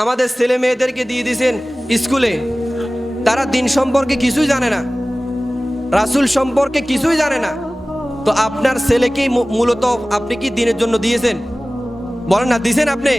আমাদের ছেলে মেয়েদেরকে দিয়ে দিয়েছেন স্কুলে। তারা দিন সম্পর্কে কিছুই জানে না। রাসূল সম্পর্কে কিছুই জানে না। তো আপনার ছেলেকেই মূলত আপনি কি দিনের জন্য দিয়েছেন? বলেন না দিয়েছেন আপনি?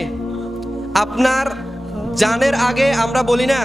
আপনার জানের আগে আমরা বলি না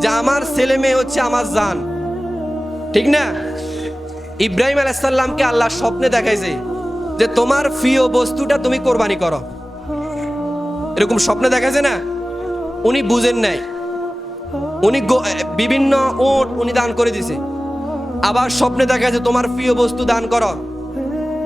যে আমার ছেলে মেয়ে হচ্ছে আমার জান। ঠিক না? ইব্রাহিম আলাইসাল্লামকে আল্লাহ স্বপ্নে দেখাইছে যে তোমার প্রিয় বস্তুটা তুমি কোরবানি করো। এরকম স্বপ্নে দেখাইছে না? উনি বুঝেন নাই। উনি বিভিন্ন ওট উনি দান করে দিছে। আবার স্বপ্নে দেখাইছে তোমার প্রিয় বস্তু দান করো।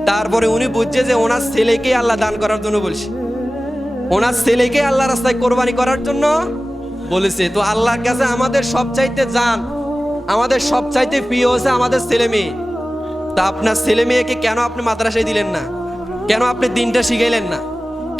তারপরে উনি বুঝছে যে ওনার ছেলেকে আল্লাহ দান করার জন্য বলছে। ওনার ছেলেকে আল্লাহ রাস্তায় কোরবানি করার জন্য বলেছে। তো আল্লাহর কাছে আমাদের সবচাইতে যান আমাদের সবচাইতে প্রিয় হচ্ছে আমাদের ছেলে মেয়ে। তা আপনার ছেলে মেয়েকে কেন আপনি মাদ্রাসায় দিলেন না? কেন আপনি দিনটা শিখাইলেন না?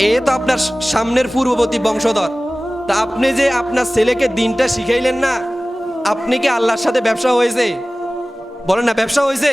এ তো আপনার সামনের পূর্ববর্তী বংশধর। তা আপনি যে আপনার ছেলেকে দিনটা শিখাইলেন না, আপনি কি আল্লাহর সাথে ব্যবসা হয়েছে? বলেন না, ব্যবসা হয়েছে?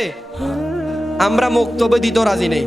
আমরা মুক্তব্য দিতেও রাজি নেই।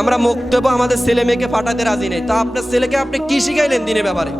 আমরা মুক্তব্য আমাদের ছেলে মেয়েকে ফাটাতে রাজি নেই। তা আপনার ছেলেকে আপনি কি শিখাইলেন দিনের ব্যাপারে?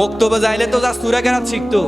মুক্তব্য যাইলে তো যা সুরা কেরাত শিখতো,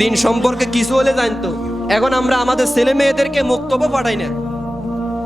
দিন সম্পর্কে কিছু হলে জানতো। এখন আমরা আমাদের ছেলে মেয়েদেরকে মুক্তব্য পাঠাই না।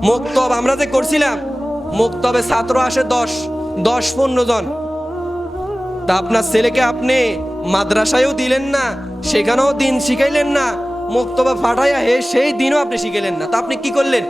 মুক্তব আমরা যে করছিলাম, মুক্তবে ছাত্র আসে দশ দশ পনেরো জন। তা আপনার ছেলেকে আপনি মাদ্রাসায়ও দিলেন না, সেখানেও দিন শিখাইলেন না, মুক্তবা ফাটাইয়া হে সেই দিনও আপনি শিখাইলেন না। তা আপনি কি করলেন?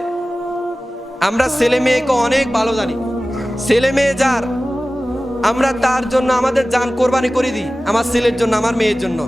আমরা ছেলে মেয়েকে অনেক ভালো জানি। ছেলে মেয়ে যার, আমরা তার জন্য আমাদের যান কোরবানি করে দিই, আমার ছেলের জন্য, আমার মেয়ের জন্য।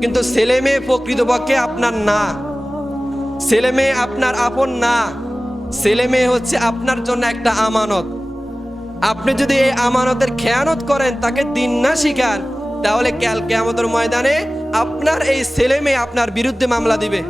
কিন্তু ছেলে মেয়ে প্রকৃতপক্ষে আপনার না। ছেলে মেয়ে আপনার আপন না। ছেলে মেয়ে হচ্ছে আপনার জন্য একটা আমানত। আপনি যদি এই আমানতের খেয়ানত করেন, তাকে দিন না শিখান, তাহলে ক্যাল কেয়ামতের ময়দানে আপনার এই ছেলে মেয়ে আপনার বিরুদ্ধে মামলা দিবে।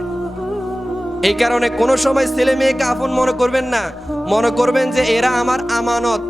এই কারণে কোনো সময় ছেলে মেয়েকে আপন মনে করবেন না। মনে করবেন যে এরা আমার আমানত।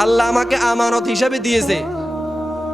আল্লাহ আমাকে আমানত হিসাবে দিয়েছে।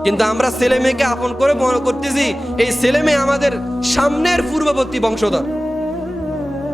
কিন্তু আমরা ছেলে মেয়েকে আপন করে মনে করতেছি, এই ছেলে মেয়ে আমাদের সামনের পূর্ববর্তী বংশধর।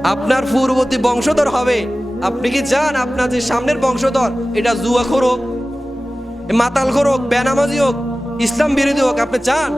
আপনার পূর্ববর্তী বংশধর হবে। আপনি কি জান আপনার যে সামনের বংশধর? এটা জুয়াখোর হোক মাতালখোর হোক, বেনামাজি হোক, ইসলাম বিরোধী হোক, আপনি চান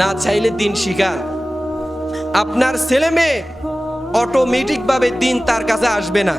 না চাইলে দিন শিখান আপনার ছেলে মেয়ে অটোমেটিকভাবে দিন তার কাছে আসবে না।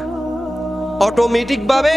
অটোমেটিকভাবে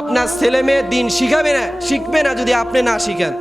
আপনার ছেলে মেয়ে দিন শিখাবে না, শিখবে না যদি আপনি না শিখান।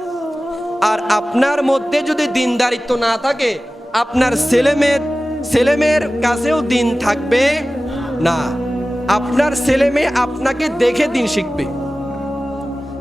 আর আপনার মধ্যে যদি দিনদারিত্ব না থাকে, আপনার ছেলে মেয়ে, ছেলে মেয়ের কাছেও দিন থাকবে না। আপনার ছেলে মেয়ে আপনাকে দেখে দিন শিখবে।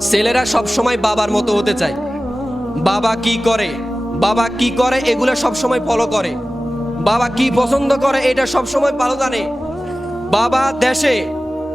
ছেলেরা সব সময় বাবার মতো হতে চায়। বাবা কি করে? বাবা কি করে? এগুলো সব সময় ফলো করে। বাবা কি পছন্দ করে? এটা সব সময় ভালো জানে। বাবা দেশে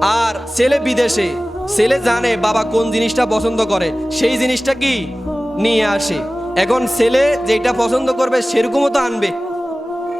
আর ছেলে বিদেশে। ছেলে জানে বাবা কোন জিনিসটা পছন্দ করে। সেই জিনিসটা কি? নিয়ে আসে। এখন ছেলে যেটা পছন্দ করবে সেরকমও তো আনবে।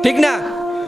ঠিক না?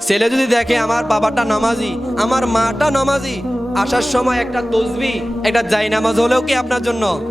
ছেলে যদি দেখে আমার বাবাটা নামাজি, আমার মাটা নামাজি, আসার সময় একটা তসবি, একটা জাই নামাজ হলেও কি আপনার জন্য?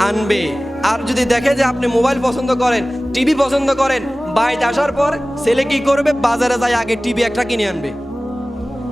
আনবে। আর যদি দেখে যে আপনি মোবাইল পছন্দ করেন, টিভি পছন্দ করেন, বাড়িতে আসার পর ছেলে কি করবে? বাজারে যায়, আগে টিভি একটা কিনে আনবে।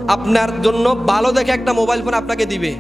আপনার জন্য ভালো দেখে একটা মোবাইল ফোন আপনাকে দিবে।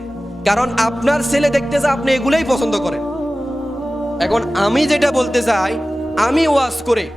কারণ আপনার ছেলে দেখতে দেখতেছে আপনি এগুলোই পছন্দ করেন। এখন আমি যেটা বলতে চাই, আমি ওয়াজ করে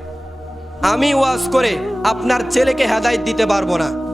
আমি ওয়াজ করে আপনার ছেলেকে হেদায়ত দিতে পারব না।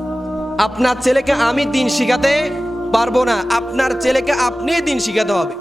আপনার ছেলেকে আমি দিন শিখাতে পারব না। আপনার ছেলেকে আপনি দিন শিখাতে হবে।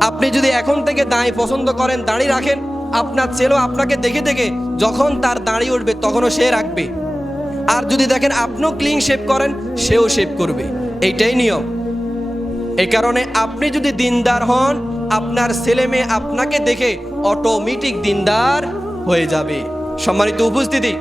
আপনি যদি এখন থেকে দাঁড়ি পছন্দ করেন, দাঁড়ি রাখেন, আপনার ছেলেও আপনাকে দেখে দেখে যখন তার দাঁড়ি উঠবে তখনও সে রাখবে। আর যদি দেখেন আপনিও ক্লিন শেপ করেন, সেও শেপ করবে। এইটাই নিয়ম। এই কারণে আপনি যদি দিনদার হন, আপনার ছেলে মেয়ে আপনাকে দেখে অটোমেটিক দিনদার হয়ে যাবে। সম্মানিত উপস্থিতি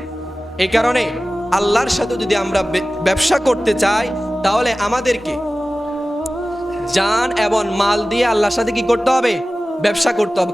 এই কারণে আল্লাহর সাথে যদি আমরা ব্যবসা করতে চাই, তাহলে আমাদেরকে যান এবং মাল দিয়ে আল্লাহর সাথে কি করতে হবে? ব্যবসা করতে হবে।